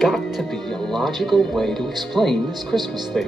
Got to be a logical way to explain this Christmas thing.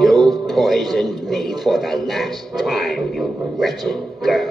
You've poisoned me for the last time, you wretched girl.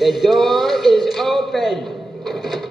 The door is open.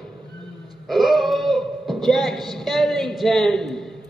Hello? Jack Skellington.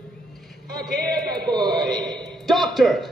Come here, my boy. Doctor,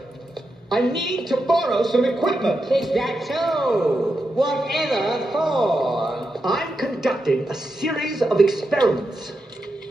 I need to borrow some equipment. Is that so? Whatever for? I'm conducting a series of experiments.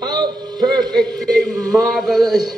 How perfectly marvelous.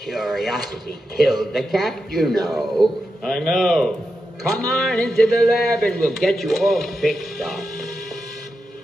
Curiosity killed the cat, you know. I know. Come on into the lab and we'll get you all fixed up.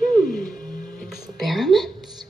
Hmm. Experiments?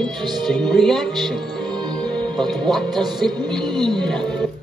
Interesting reaction. But what does it mean?